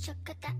食感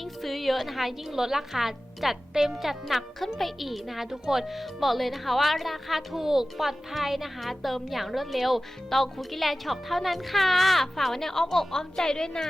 ยิ่งซื้อเยอะนะคะ ยิ่งลดราคาจัดเต็มจัดหนักขึ้นไปอีกนะคะทุกคนบอกเลยนะคะว่าราคาถูกปลอดภัยนะคะ เติมอย่างรวดเร็วต้องคุกกี้แลนด์ช็อปเท่านั้นค่ะ ฝากไว้ในอ้อมอกอ้อมใจด้วยนะ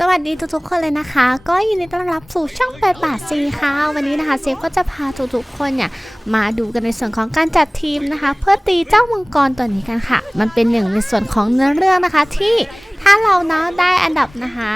สวัสดีทุกๆคนเลยนะคะ ก็ยินดีต้อนรับสู่ช่อง8บาทซีค่ะวันนี้นะคะเซฟก็จะพาทุกๆคนเนี่ยมาดูกันในส่วนของการจัดทีมนะคะ เพื่อตีเจ้ามังกรตัวนี้กันค่ะ มันเป็นหนึ่งในส่วนของเนื้อเรื่องนะคะที่ถ้าเรานะได้อันดับนะคะ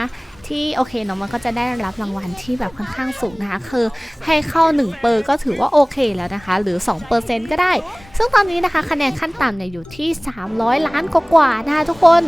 ที่โอเคเนาะมันก็จะได้รับรางวัลที่แบบค่อนข้างสูงนะคะคือให้เข้า 1 เปอร์ก็ถือว่าโอเคแล้วนะคะ หรือ2เปอร์เซ็นต์ก็ได้ ซึ่งตอนนี้นะคะคะแนนขั้นต่ำเนี่ยอยู่ที่ 300 ล้านกว่าๆนะคะทุกคน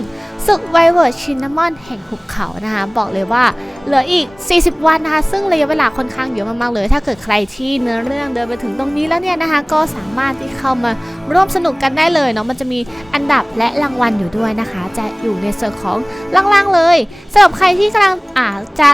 ศึกไวเวิร์ชินนามอนแห่งหุบเขานะคะบอกเลยว่าเหลืออีก 40 วันนะคะ ซึ่งระยะเวลาค่อนข้างเยอะมากๆเลย ถ้าเกิดใครที่เนื้อเรื่องเดินไปถึงตรงนี้แล้วเนี่ยนะคะ ก็สามารถที่เข้ามาร่วมสนุกกันได้เลยเนาะมันจะมีอันดับและรางวัลอยู่ด้วยนะคะ จะอยู่ในส่วนของล่างๆเลยสำหรับใครที่กำลังอาจะ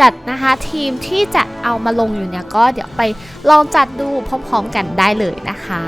จัดนะคะทีมที่จะเอามาลงอยู่เนี่ยก็เดี๋ยวไปลองจัดดูพร้อมๆกันได้เลยนะคะ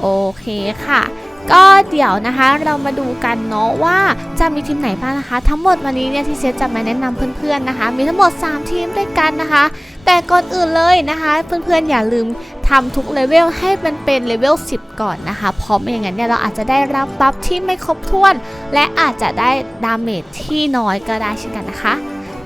โอเคค่ะ ก็เดี๋ยวนะคะเรามาดูกันเนาะว่าจะมีทีมไหนบ้างนะคะ ทั้งหมดวันนี้เนี่ยที่เซฟจะมาแนะนำเพื่อนๆนะคะ มีทั้งหมด 3 ทีมด้วยกันนะคะ แต่ก่อนอื่นเลยนะคะ เพื่อนๆอย่าลืมทำทุกเลเวลให้มันเป็นเลเวล10 ก่อนนะคะเพราะไม่อย่างนั้นเนี่ยเราอาจจะได้รับบัฟที่ไม่ครบถ้วน และอาจจะได้ดาเมจที่น้อยก็ได้เช่นกันนะคะ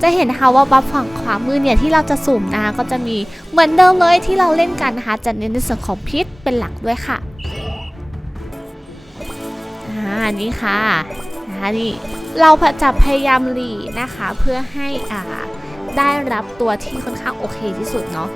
จะเห็นนะคะว่าบัฟฝั่งขวามือเนี่ยที่เราจะสุ่มนะคะก็จะมีเหมือนเดิมเลยที่เราเล่นกันนะคะจะเน้นในส่วนของพิษเป็นหลักด้วยค่ะ นี่ค่ะนะคะนี่เราจะพยายามหลีนะคะเพื่อให้อ่าได้รับตัวที่ค่อนข้างโอเคที่สุดเนาะ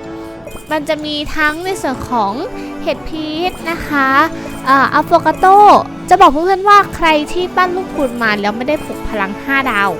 มันจะมีทั้งในส่วนของเห็ดพีชนะคะอ่าอะโฟกาโตจะบอกเพื่อนๆว่าใครที่ปั้นลูกพุนมาแล้วไม่ได้ปลุกพลัง 5 ดาว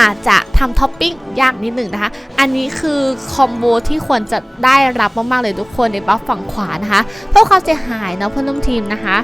อาจจะทำท็อปปิ้งยากนิดหนึ่งนะคะ อันนี้คือคอมโบที่ควรจะได้รับมากๆเลยทุกคนในบัฟฝั่งขวานะคะ เพื่อความเสียหายเนาะเพื่อนร่วมทีมนะคะ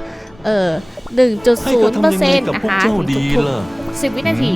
เออให้1.0เขาเปอทำร์ยังเซ็ไงนต์กับนะพวกคะเจ้าดีทุกล่ะๆ10วินาที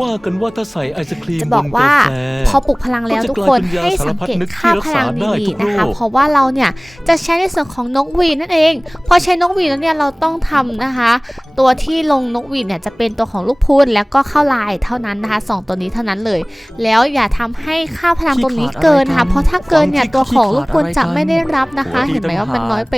ว่ากันว่าถ้าใส่ไอศครีมจะบบอนกกาว่าแฟพอปลุกพลังแล้วก็จะทุกคนกลายเป็นยาให้สังเกตสารพัดนึกค่าที่พลังรักษาได้ดีทุกๆนะคะโรคเพราะว่าเราเนี่ยจะใช้ในส่วนของนกหวีดนั่นเอง พอใช้นกหวีดแล้วเนี่ยเราต้องทำนะคะ ตัวที่ลงนกหวีดเนี่ยจะเป็นตัวของลูกพูนแล้วก็เข้าลายเท่านั้นนะคะสองตัวนี้เท่านั้นเลย แล้วอย่าทำให้ค่าพลังตรงนี้เกินนะคะเพราะถ้าเกินเนี่ยตัวของลูกพูนจะไม่ได้รับนะคะ เห็นไหมว่ามันน้อยไป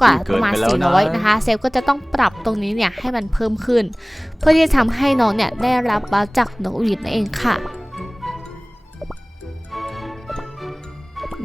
กว่าประมาณ400นะคะเซลลก็จะต้องปรับตรงนี้เนี่ยให้มันเพิ่มขึ้น เพื่อที่จะทำให้น้องเนี่ยได้รับบัฟจากนกหวีดนั่นเองค่ะ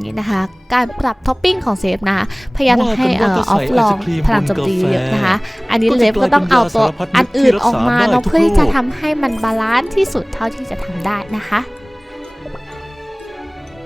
นี่นะคะการปรับท็อปปิ้งของเซฟนะคะพยายามทำให้เอ่อออฟลองพลังโจมตีเยอะนะคะ อันนี้เลฟก็ต้องเอาตัวอันอื่นออกมาเนาะเพื่อที่จะทำให้มันบาลานซ์ที่สุดเท่าที่จะทำได้นะคะ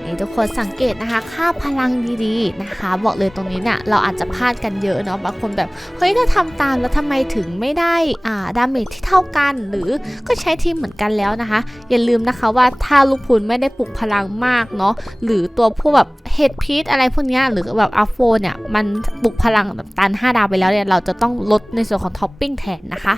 นี่ทุกคนสังเกตนะคะ ค่าพลังดีๆนะคะ บอกเลยตรงนี้เนี่ยเราอาจจะพลาดกันเยอะเนาะบางคนแบบเฮ้ยถ้าทำตามแล้วทำไมถึงไม่ได้อ่าดาเมจที่เท่ากัน หรือก็ใช้ทีมเหมือนกันแล้วนะคะ อย่าลืมนะคะว่าถ้าลูกพุนไม่ได้ปลุกพลังมากเนาะหรือตัวพวกแบบเฮดพีทอะไรพวกนี้หรือแบบอัฟโฟเนี่ยมันปลุกพลังแบบตัน 5 ดาวไปแล้วเนี่ยเราจะต้องลดในส่วนของท็อปปิ้งแทนนะคะ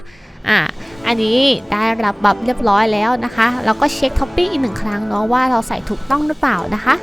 อ่าอันนี้ได้รับบัฟเรียบร้อยแล้วนะคะเราก็เช็คท็อปปิ้งอีกหนึ่งครั้งเนาะว่าเราใส่ถูกต้องหรือเปล่านะคะ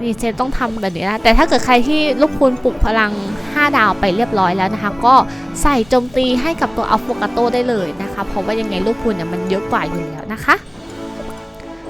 นี่เซฟต้องทำแบบนี้นะแต่ถ้าเกิดใครที่ลูกพูนปลุกพลัง 5 ดาวไปเรียบร้อยแล้วนะคะ ก็ใส่โจมตีให้กับตัวอัลโฟกาโตได้เลยนะคะ เพราะว่ายังไงลูกพูนเนี่ยมันเยอะกว่าอยู่แล้วนะคะ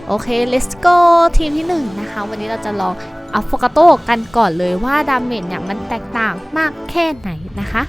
โอเค let's go ทีมที่1นะคะ วันนี้เราจะลอง อัลโฟกาโตกันก่อนเลยว่าดาเมจเนี่ยมันแตกต่างมากแค่ไหนนะคะ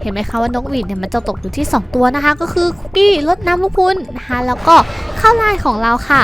เห็นไหมคะว่านกหวีดเนี่ยมันจะตกอยู่ที่ 2 ตัวนะคะ ก็คือคุกกี้รดน้ำลูกพุนนะคะแล้วก็ข้าวลายของเราค่ะ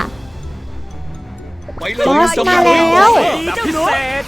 ไปเลยบอสมาแล้วแบบพิเศษ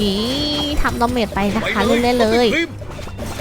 นี่ทำดาเมจไปนะคะเล่นๆเลย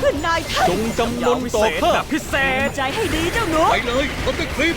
ขึ้นนายท่านจงจำนนต่อข้าแบบพิเศษใจให้ดีเจ้าหนูไปเลยดรคลิป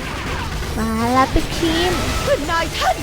มาแล้วไปคิมขึ้นนายท่าน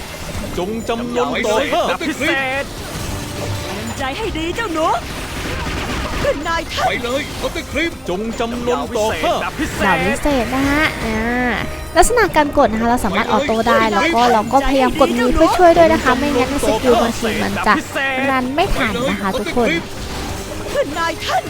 จงจำนนต่อข้าแบบพิเศษใจให้ดีเจ้าหนูขึ้นนายท่านไปเลยดรคลิปจงจำนนต่อข้าแบบพิเศดาบวิเศษนะฮะอ่าลักษณะการกดนะคะเราสามารถออโต้ได้แล้วก็เราก็พยายามกดมือเพื่อช่วยด้วยนะคะ ไม่งั้นในสกิลบางทีมันจะรันไม่ทันนะคะทุกคนขึ้นนายท่าน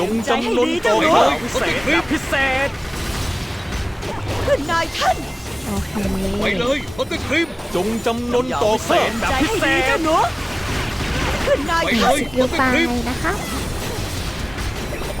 จงจำนนต่อข้าพิเศษแบบพิเศษขึ้นนายท่านโอเคไปเลยดรคลิปจงจำนนต่อข้าแบบใจพิให้เศดีษเจ้าหนูขึ้นนายไปท่านเลยสกิลไปนะคะ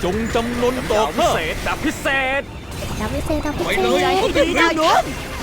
จงจำนนต่อข้าแบบพิเศษดาบวิเศษดาบวิไปเศเลยใจษให้ดีเจ้าหนู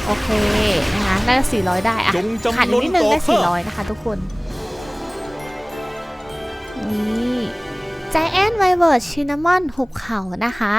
โอเคนะคะน่าจะ400ได้อะจงจำนนขันนิดนึงได้ต่อข้า400นะคะ ทุกคนนี่ ใจแอนไวเวิร์ดชินามอนหุบเขานะคะ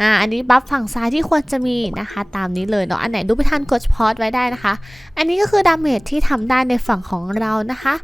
อ่าอันนี้บัฟฝั่งซ้ายที่ควรจะมีนะคะ ตามนี้เลยเนาะอันไหนดูไม่ทันกดพอดไว้ได้นะคะ อันนี้ก็คือดาเมจที่ทำได้ในฝั่งของเรานะคะ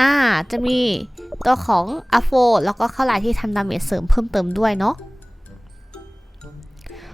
อ่าจะมีตัวของอโฟแล้วก็เข้าลายที่ทำดาเมจเสริมเพิ่มเติมด้วยเนาะ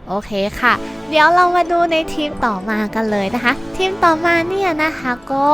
โอเคค่ะ เดี๋ยวเรามาดูในทีมต่อมากันเลยนะคะ ทีมต่อมาเนี่ยนะคะก็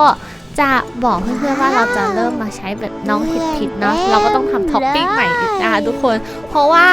จะบอกเพื่อนๆว่าเราจะเริ่มมาใช้แบบน้องเห็ดพิษเนาะเราก็ต้องทำท็อปปิ้งใหม่อีกนะคะทุกคน เพราะว่า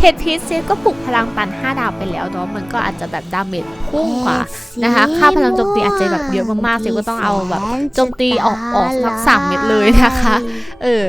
เห็ดพิษเซฟก็ปลุกพลังปัน5ดาวไปแล้วเนาะมันก็อาจจะแบบดาเมจพุ่งกว่านะคะ ค่าพลังโจมตีอาจจะแบบเยอะมากๆเซฟก็ต้องเอาแบบโจมตีออกออกสักสามเม็ดเลยนะคะ เออ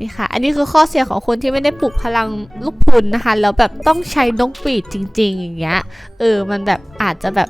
นี่ค่ะ อันนี้คือข้อเสียของคนที่ไม่ได้ปลุกพลังลูกพรุนนะคะ แล้วแบบต้องใช้นกปีดจริง ๆ อย่างเงี้ย เออ มันแบบอาจจะแบบ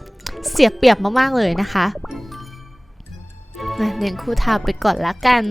เสียเปรียบมากๆเลยนะคะ มาเน้นคู่ทาไปก่อนละกัน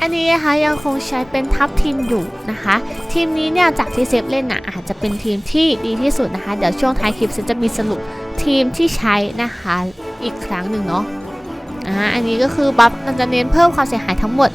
อันนี้นะคะยังคงใช้เป็นทัพทีมอยู่นะคะ ทีมนี้เนี่ยจากที่เซฟเล่นนะอาจจะเป็นทีมที่ดีที่สุดนะคะ เดี๋ยวช่วงท้ายคลิปเซฟจะมีสรุปทีมที่ใช้นะคะอีกครั้งหนึ่งเนาะอ่าอันนี้ก็คือบัฟมันจะเน้นเพิ่มความเสียหายทั้งหมด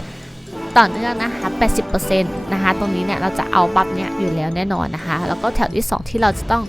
ต่อเนื่องนะคะ 80%นะคะ ตรงนี้เนี่ยเราจะเอาบัฟเนี่ยอยู่แล้วแน่นอนนะคะ แล้วก็แถวที่ 2 ที่เราจะต้อง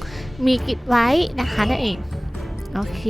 มีกิจไว้นะคะนั่นเอง โอเค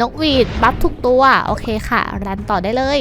นกหวีดบัฟทุกตัว โอเคค่ะ รันต่อได้เลย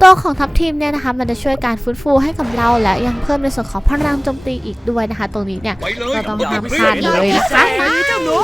ตัวของทัพทีมเนี่ยนะคะ มันจะช่วยการฟื้นฟูให้กับเราและยังเพิ่มในส่วนของพลังโจมตีอีกด้วยนะคะ ตรงนี้เนี่ยไปเลยเราต้องดรห้ามคพลิลาดปเลยนะคะใจให้ดีเจ้าหนู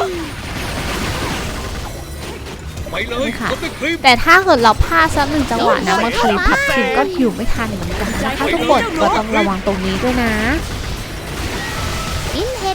ไปเลยนี่ค่ะดรคลิปแต่ถ้าเกิดเราพลาดสักหนึ่งจังหวะนะบางทีทัพทีมก็หิวไม่ทันเหมือนกันนะคะทุกคนก็ต้องระวังตรงนี้ด้วยนะ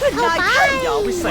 อินเข้านายไปท่านยาวพิเศ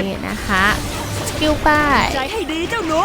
ษนะคะสกิลป้าใจให้ดีเจ้าหนู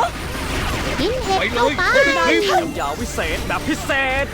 อินเห็ดเข้ายไปดรคลิปยาวพิเศษแบบพิเศษ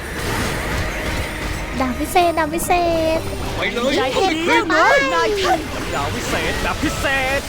ดาบพิเศษดาบพิเศษไปเลยใจให้ดีเจ้าหนูขึ้นนายท่านยาวพิเศษแบบพิเศษ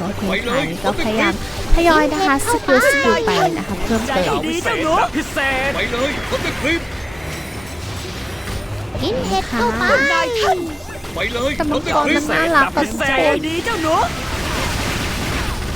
โอเคค่ะนี่ก็พยายามทยอยนะคะสกิลสกิลไปนะคะเพิ่มเติมยาวพิเศษแบบพิเศษไปเลยดรคลิปอินเห็ดเข้าไป ไปเลยแต่มัดงรกรคลิมัปนน่ารักแบบทุกใจคให้นดีเจ้าหนู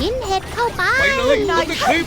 อินเห็ดเข้าไปไปเลยดรคลิป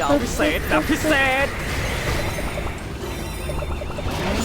ยาวพิเศษแบบพิเศษ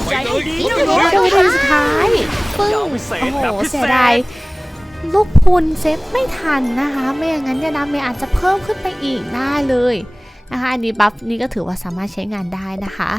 ไปใจเลให้ยดีดเจ้ารหนูคลิปเจ้าวิธีสุดท้ายปึ้งยาวพิเศษโอ้โหแบบพิเศษเสียดายลูกพุนเซตไม่ทันนะคะ ไม่อย่างนั้นเนี่ยดาเมจอาจจะเพิ่มขึ้นไปอีกได้เลยนะคะอันนี้บัฟนี่ก็ถือว่าสามารถใช้งานได้นะคะ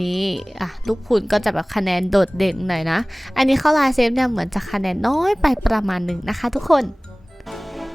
นี่อะลูกพุนก็จะแบบคะแนนโดดเด่นหน่อยนะ อันนี้เข้าลายเซฟเนี่ยเหมือนจะคะแนนน้อยไปประมาณหนึ่งนะคะ ทุกคน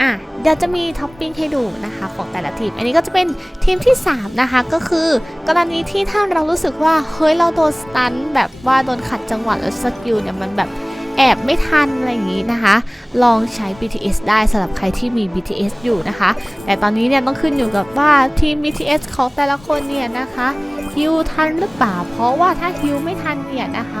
อะเดี๋ยวจะมีท็อปปิ้งให้ดูนะคะของแต่ละทีม อันนี้ก็จะเป็นทีมที่ 3 นะคะ ก็คือกรณีที่ถ้าเรารู้สึกว่าเฮ้ยเราโดนสตันแบบว่าโดนขัดจังหวะแล้วสกิลเนี่ยมันแบบแอบไม่ทันอะไรอย่างนี้นะคะ ลองใช้ BTS ได้สำหรับใครที่มี BTS อยู่นะคะ แต่ตอนนี้เนี่ยต้องขึ้นอยู่กับว่าทีม BTS ของแต่ละคนเนี่ยนะคะ ฮิวทันหรือเปล่า เพราะว่าถ้าฮิวไม่ทันเนี่ยนะคะ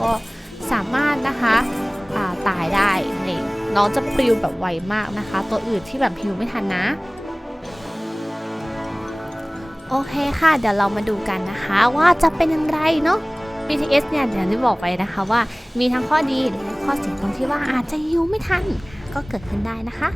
ก็สามารถนะคะาตายได้นี่น้องจะปลิวแบบไวมากนะคะ ตัวอื่นที่แบบฮิวไม่ทันนะโอเคค่ะ เดี๋ยวเรามาดูกันนะคะว่าจะเป็นอย่างไรเนาะ BTS เนี่ยเดี๋ยวที่บอกไปนะคะว่ามีทั้งข้อดีและข้อเสียตรงที่ว่าอาจจะฮิวไม่ทัน ก็เกิดขึ้นได้นะคะ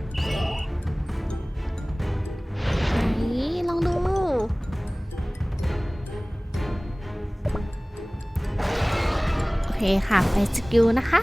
เคค่ะ ไปสกิลนะคะ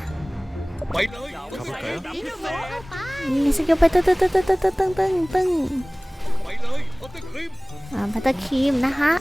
ไปเลยขับรถไปมีสกิลไปตึ้งตึ้งตึ้งตึ้งตึ้งตึ้งตึ้งตึ้งไปเลยบัตเตอร์ครีมอ่าบัตเตอร์ครีมนะคะ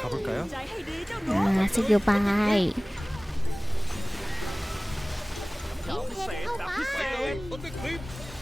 ขับรถไอ่าสกิลไป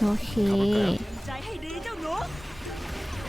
โอเค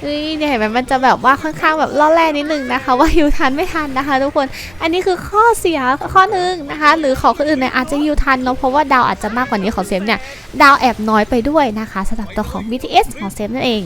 เฮ้ยเนี่ยเห็นไหมมันจะแบบว่าค่อนข้างแบบล่อแร่นิดนึงนะคะ ว่าฮิวทันไม่ทันนะคะ ทุกคนอันนี้คือข้อเสียข้อหนึ่งนะคะ หรือขอคนอื่นเนี่ยอาจจะฮิวทันเนาะเพราะว่าดาวอาจจะมากกว่านี้ของเซมเนี่ยดาวแอบน้อยไปด้วยนะคะสำหรับตัวของ BTS ของเซมนั่นเอง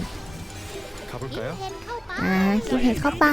อ่ากินเห็ดเข้าไป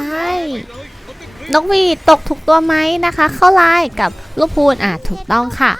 นกวีตกถูกตัวไหมนะคะ เข้าไลน์กับลูกพูนอ่าถูกต้องค่ะ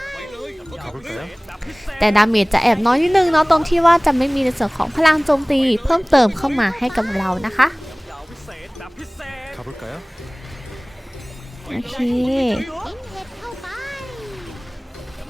แต่ดาเมจจะแอบน้อยนิดนึงเนาะตรงที่ว่าจะไม่มีในส่วนของพลังโจมตีเพิ่มเติมเข้ามาให้กับเรานะคะโอเค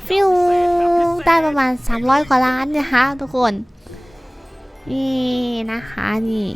ฟิวได้ประมาณ 300 กว่าล้านนะคะทุกคน นี่นะคะนี่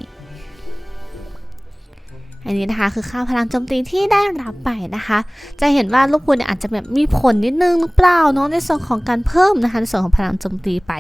อันนี้นะคะคือค่าพลังโจมตีที่ได้รับไปนะคะ จะเห็นว่าลูกคุณเนี่ยอาจจะแบบมีผลนิดนึงหรือเปล่าเนาะในส่วนของการเพิ่มนะคะในส่วนของพลังโจมตีไป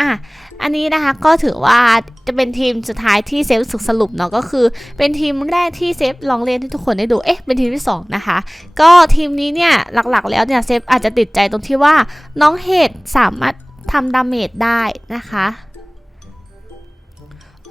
อะอันนี้นะคะก็ถือว่าจะเป็นทีมสุดท้ายที่เซฟสึกสรุปเนาะก็คือ เป็นทีมแรกที่เซฟลองเล่นให้ทุกคนได้ดูเอ๊ะเป็นทีมที่สองนะคะ ก็ทีมนี้เนี่ยหลักๆ แล้วเนี่ยเซฟอาจจะติดใจตรงที่ว่าน้องเฮดสามารถทำดาเมจได้นะคะ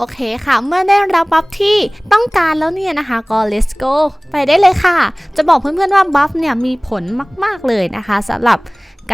โอเคค่ะ เมื่อได้รับบัฟที่ต้องการแล้วเนี่ยนะคะ ก็ let's go ไปได้เลยค่ะ จะบอกเพื่อนๆว่าบัฟเนี่ยมีผลมาก ๆ เลยนะคะสำหรับ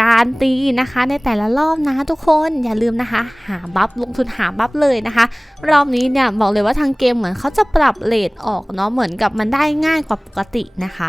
การตีนะคะในแต่ละรอบนะทุกคนอย่าลืมนะคะ หาบัฟลงทุนหาบัฟเลยนะคะ รอบนี้เนี่ยบอกเลยว่าทางเกมเหมือนเขาจะปรับเลทออกเนาะเหมือนกับมันได้ง่ายกว่าปกตินะคะ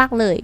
มากๆเลย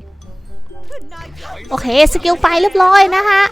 โอเค สกิลไฟเรียบร้อยนะคะ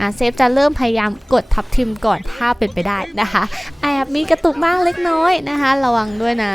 อะเซฟจะเริ่มพยายามกดทับทิมก่อนถ้าเป็นไปได้นะคะแอบมีกระตุกบ้างเล็กน้อยนะคะ ระวังด้วยนะ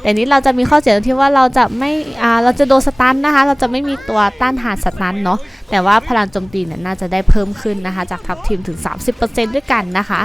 แต่นี้เราจะมีข้อเสียตรงที่ว่าเราจะไม่อ่าเราจะโดนสตันนะคะ เราจะไม่มีตัวต้านทานสตันเนาะแต่ว่าพลังโจมตีเนี่ยน่าจะได้เพิ่มขึ้นนะคะ จากทับทิมถึง 30%ด้วยกันนะคะ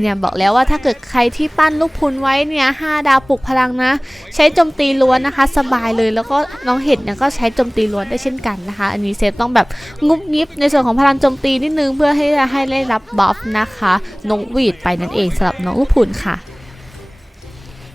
เนี่ยบอกแล้วว่าถ้าเกิดใครที่ปั้นลูกพุนไว้เนี่ยห้าดาวปลุกพลังนะ ใช้โจมตีล้วนนะคะ สบายเลยแล้วก็น้องเห็ดเนี่ยก็ใช้โจมตีล้วนได้เช่นกันนะคะ อันนี้เซฟต้องแบบงุบงิบในส่วนของพลังโจมตีนิดนึงเพื่อให้ให้ได้รับบัฟนะคะนกหวีดไปนั่นเองสำหรับน้องลูกพุนค่ะ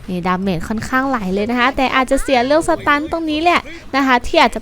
นี่ดาเมจค่อนข้างไหลเลยนะคะ แต่อาจจะเสียเรื่องสตันตรงนี้แหละนะคะ ที่อาจจะ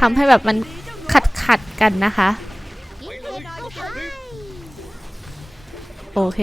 ทำให้แบบมันขัดขัดกันนะคะ โอเค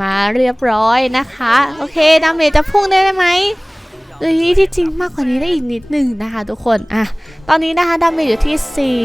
มาเรียบร้อยนะคะ โอเคดาเมจจะพุ่งได้ไหมเอ้ยที่จริงมากกว่านี้ได้อีกนิดหนึ่งนะคะทุกคนอะตอนนี้นะคะดาเมจอยู่ที่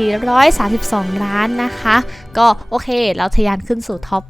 432 ล้านนะคะ ก็โอเค เราทะยานขึ้นสู่ท็อป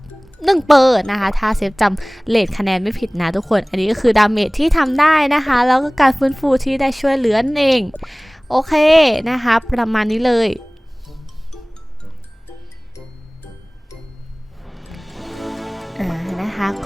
หนึ่งเปิดนะคะ ถ้าเซฟจำเลทคะแนนไม่ผิดนะทุกคน อันนี้ก็คือดาเมจที่ทำได้นะคะ แล้วก็การฟื้นฟูที่ได้ช่วยเหลือนั่นเอง โอเคนะคะ ประมาณนี้เลย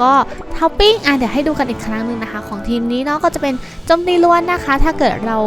ก็ท็อปปิ้งอะเดี๋ยวให้ดูกันอีกครั้งหนึ่งนะคะ ของทีมนี้เนาะก็จะเป็นโจมตีล้วนนะคะ ถ้าเกิดเรา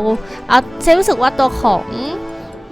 เอาเซฟรู้สึกว่าตัวของ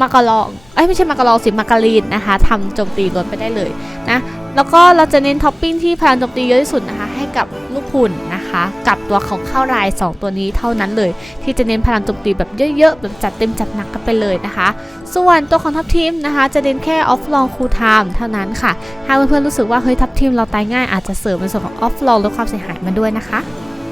มากะลองเอ้ยไม่ใช่มากะลองสิมาการีนนะคะทำโจมตีล้วนไปได้เลยนะแล้วก็เราจะเน้นท็อปปิ้งที่พลังโจมตีเยอะที่สุดนะคะ ให้กับลูกพุ่นนะคะ กับตัวของเข้าราย 2 ตัวนี้เท่านั้นเลย ที่จะเน้นพลังโจมตีแบบเยอะๆ แบบจัดเต็มจัดหนักกันไปเลยนะคะ ส่วนตัวของทัพทีมนะคะ จะเน้นแค่ออฟลองคูลไทม์เท่านั้นค่ะ ถ้าเพื่อนๆรู้สึกว่าเฮ้ยทัพทีมเราตายง่ายอาจจะเสริมในส่วนของออฟลองลดความเสียหายมาด้วยนะคะ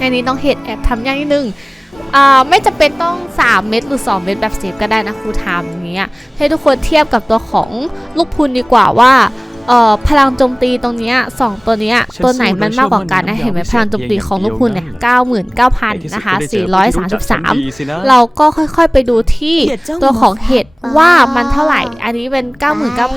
อันนี้ต้องเห็ดแอบทำยากนิดนึงไม่จำเป็นต้อง 3 เม็ดหรือ 2 เม็ดแบบเซฟก็ได้นะครูทม์อย่างเงี้ยให้ทุกคนเทียบกับตัวของลูกพุนดีกว่าว่า เอ่อพลังโจมตีตรงเนี้ยสองตัวเนี้ยตัวไหนมันมากกว่ากันนะเห็นไหมพลังโจมตีของลูกพุนเนี่ย99,000นะคะ433เราก็ค่อยๆไปดูที่เห็ดเจ้าตัวของหมอเห็ดว่ามันเท่าไหร่ อันนี้เป็น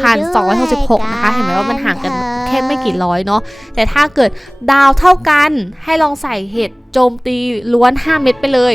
99,266นะคะ เห็นไหมว่ามันห่างกันแค่ไม่กี่ร้อยเนาะ แต่ถ้าเกิดดาวเท่ากันให้ลองใส่เห็ดโจมตีล้วน 5 เม็ดไปเลย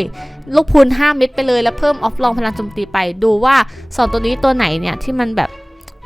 ลูกพุน5 เม็ดไปเลย แล้วเพิ่มออฟลองพลังโจมตีไปดูว่าสองตัวนี้ตัวไหนเนี่ยที่มันแบบ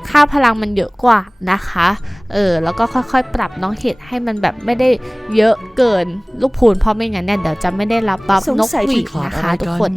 ค่าพลังมันเยอะกว่านะคะ เออ แล้วก็ค่อยๆ ปรับน้องเห็ดให้มันแบบไม่ได้เยอะเกินลูกพูนเพราะไม่งั้นเนี่ยเดี๋ยวจะไม่ได้รับบัฟสงนกสัยหวีที่ดนะคะทุกคน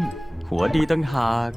หัวดีตั้งหาก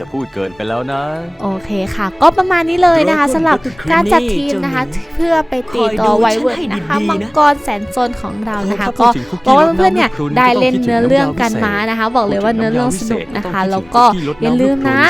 จะพูดเกินไปแล้วนะ โอเคค่ะ ก็ประมาณนี้เลยนะคะสำหรับการจัดทีมนะคะ เพื่อไปตีตัวไวเวิร์ดนะคะมังกรแสนโซนของเรานะคะถ้าพูก็ดถึงคุกบกี้อกว่าลดเพื่อนๆเนี่ยน้ำพรุนได้ก็ต้องเล่นคิดถึงเนื้อเรื่องกันน้ำยาวิเศษมานะคะ บอกเลยว่าเนื้อเรื่องสนุกนะคะ แล้วก็อย่าลืมนะ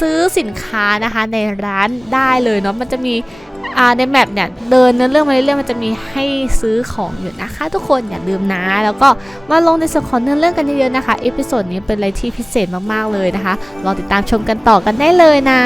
ซื้อสินค้านะคะในร้านได้เลยเนาะมันจะมีอ่าในแมปเนี่ยเดินเนื้อเรื่องมาเรื่อยๆมันจะมีให้ซื้อของอยู่นะคะ ทุกคนอย่าลืมนะ แล้วก็มาลงในส่วนของเนื้อเรื่องกันเยอะๆนะคะเอพิโซดนี้เป็นอะไรที่พิเศษมากๆเลยนะคะรอติดตามชมกันต่อกันได้เลยนะ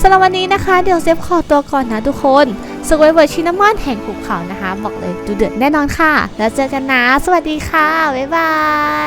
สำหรับวันนี้นะคะเดี๋ยวเซฟขอตัวก่อนนะทุกคนสกายเวอร์ชินามอนแห่งภูเขานะคะ บอกเลยดูเดือดแน่นอนค่ะ แล้วเจอกันนะ สวัสดีค่ะ บ๊ายบา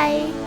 ย